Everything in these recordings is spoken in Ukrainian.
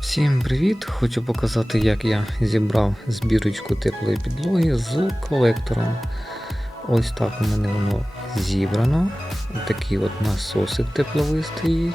Всім привіт! Хочу показати, як я зібрав збірочку теплої підлоги з колектором. Ось так у мене воно зібрано. Такий от насосик тепловий стоїть,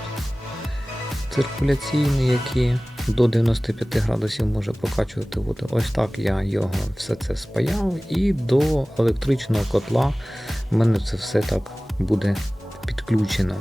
циркуляційний, який до 95 градусів може прокачувати воду. Ось так я його все це спаяв і до електричного котла в мене це все так буде підключено.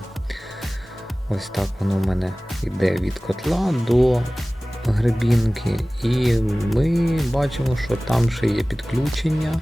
Ось так воно в мене йде від котла до гребінки. І ми бачимо, що там ще є підключення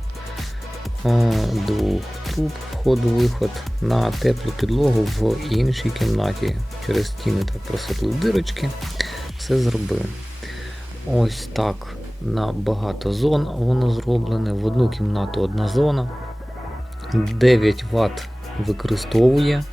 е, двох труб входу-виход на теплу підлогу в іншій кімнаті. Через стіни так просвітлив дирочки. Все зробив. Ось так на багато зон воно зроблене. В одну кімнату одна зона. 9 Вт використовує.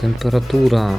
Температура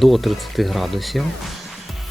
до 30 градусів.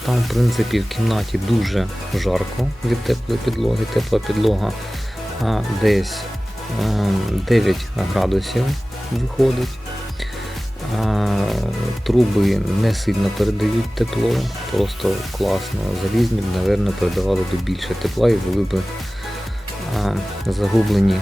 Там, в принципі, в кімнаті дуже жарко від теплої підлоги. Тепла підлога десь 9 градусів виходить. Труби не сильно передають тепло, просто класно. Залізні б, мабуть, передавали б більше тепла і були б загублені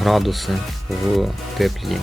градуси в теплі.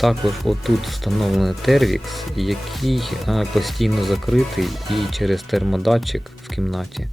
Також отут встановлений Tervix, який е, постійно закритий і через термодатчик в кімнаті е,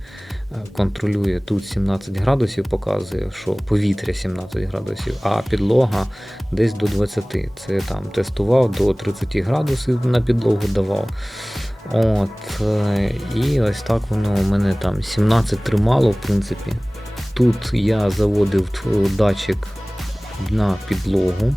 контролює тут 17 градусів, показує, що повітря 17 градусів, а підлога десь до 20. Це там тестував до 30 градусів на підлогу давав. От, е, І ось так воно у мене там 17 тримало, в принципі. Тут я заводив датчик на підлогу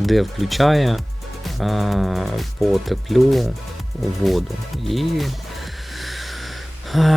де включає а, по теплю воду. І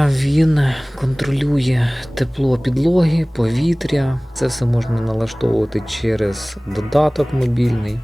він контролює тепло підлоги, повітря. Це все можна налаштовувати через додаток мобільний.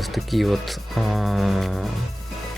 Ось такі от а,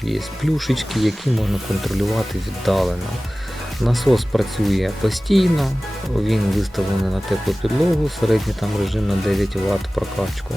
є плюшечки, які можна контролювати віддалено. Насос працює постійно, він виставлений на теплу підлогу, середній там режим на 9 Вт прокачку.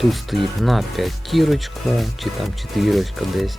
Тут стоїть на 5 тірочку, чи там 4 десь.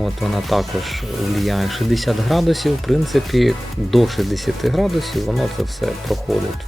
От Вона також влияє 60 градусів, в принципі, до 60 градусів воно це все проходить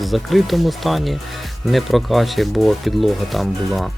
в закритому стані, не прокачує, бо підлога там була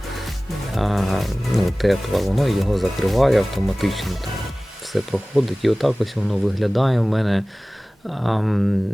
а, ну, тепла, воно його закриває автоматично. там все проходить. І отак ось воно виглядає в мене ам,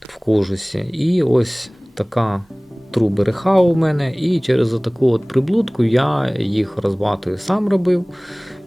в кожусі. І ось така труби реха у мене. І через таку от приблудку я їх розбатую сам робив.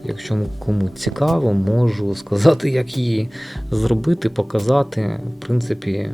Якщо кому цікаво, можу сказати, як її зробити, показати. В принципі,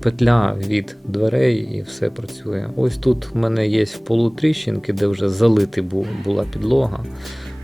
петля від дверей і все працює. Ось тут в мене є в полу тріщинки, де вже залити була підлога.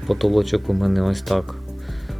Потолочок у мене ось так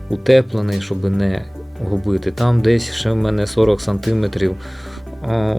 утеплений, щоб не губити. Там десь ще в мене 40 см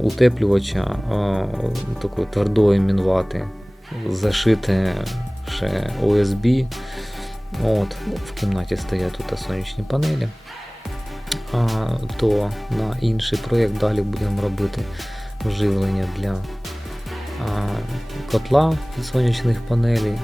утеплювача такої твердої мінвати, зашите ще OSB. От, В кімнаті стоять тут сонячні панелі. А, То на інший проєкт далі будемо робити вживлення для а, котла сонячних панелей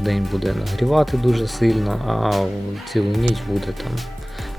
в день буде нагрівати дуже сильно, а цілу ніч буде там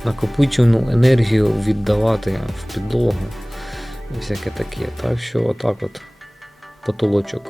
накопичену енергію віддавати в підлогу всяке таке. Так що отак от потолочок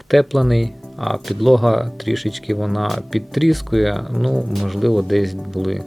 втеплений, а підлога трішечки вона підтріскує, ну, можливо, десь були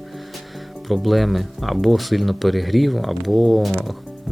проблеми, або сильно перегрів, або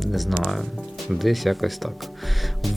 не знаю, десь якось так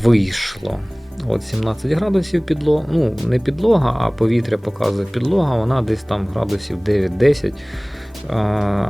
вийшло. От 17 градусів підлога, ну не підлога, а повітря показує підлога, вона десь там градусів 9-10,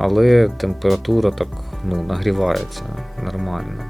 але температура так ну, нагрівається нормально.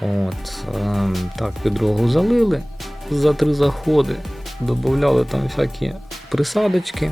От, ем, Так, підлогу залили за три заходи, додавали там всякі присадочки.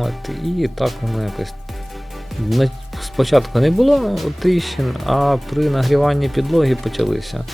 От, І так воно якось спочатку не було тріщин, а при нагріванні підлоги почалися.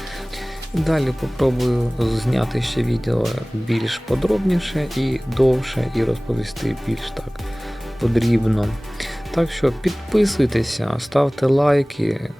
Далі попробую зняти ще відео більш подробніше і довше, і розповісти більш так подрібно. Так що підписуйтеся, ставте лайки,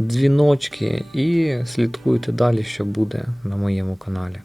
дзвіночки і слідкуйте далі, що буде на моєму каналі.